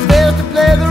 the best to play the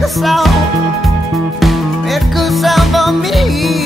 make a sound, make a sound for me.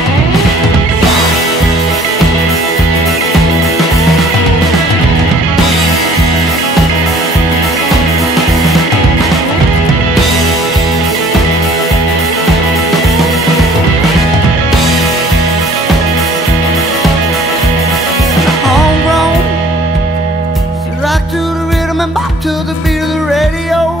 To the beat of the radio.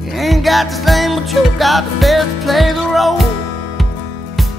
You ain't got the same, but you got the best to play the role.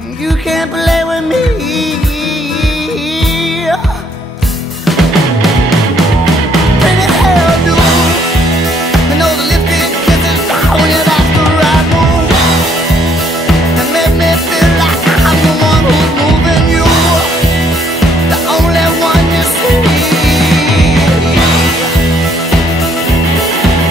And you can't play with me.